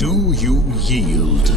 Do you yield?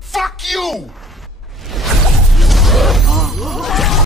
Fuck you!